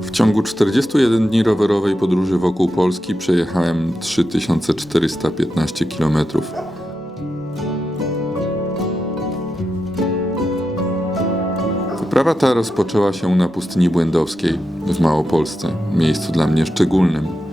W ciągu 41 dni rowerowej podróży wokół Polski przejechałem 3415 km. Wyprawa ta rozpoczęła się na pustyni błędowskiej w Małopolsce, miejscu dla mnie szczególnym.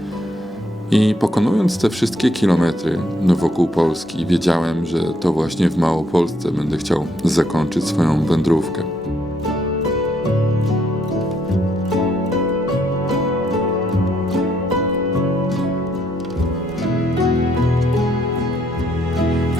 I pokonując te wszystkie kilometry wokół Polski, wiedziałem, że to właśnie w Małopolsce będę chciał zakończyć swoją wędrówkę.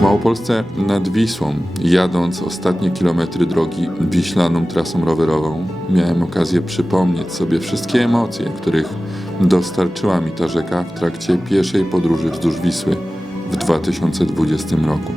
Małopolsce nad Wisłą, jadąc ostatnie kilometry drogi wiślaną trasą rowerową, miałem okazję przypomnieć sobie wszystkie emocje, których dostarczyła mi ta rzeka w trakcie pierwszej podróży wzdłuż Wisły w 2020 roku.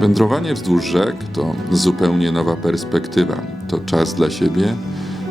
Wędrowanie wzdłuż rzek to zupełnie nowa perspektywa. To czas dla siebie,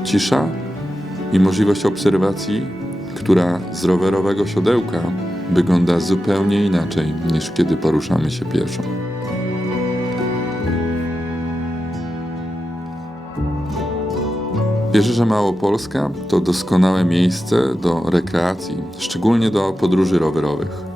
cisza i możliwość obserwacji, która z rowerowego siodełka wygląda zupełnie inaczej niż kiedy poruszamy się pieszo. Wierzę, że Małopolska to doskonałe miejsce do rekreacji, szczególnie do podróży rowerowych.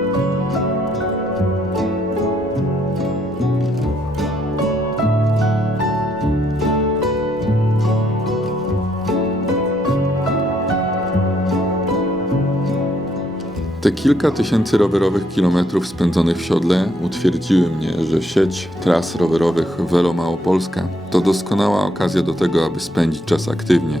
Te kilka tysięcy rowerowych kilometrów spędzonych w siodle utwierdziły mnie, że sieć tras rowerowych Velo Małopolska to doskonała okazja do tego, aby spędzić czas aktywnie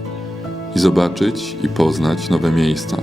i zobaczyć i poznać nowe miejsca.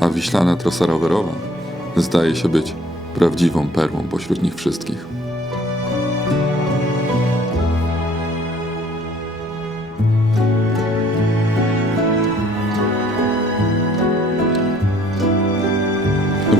A wiślana trasa rowerowa zdaje się być prawdziwą perłą pośród nich wszystkich.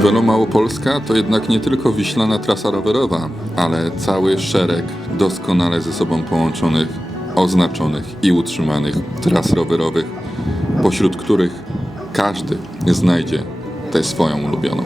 Velo Małopolska to jednak nie tylko wiślana trasa rowerowa, ale cały szereg doskonale ze sobą połączonych, oznaczonych i utrzymanych tras rowerowych, pośród których każdy znajdzie tę swoją ulubioną.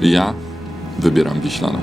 Ja wybieram wiślaną.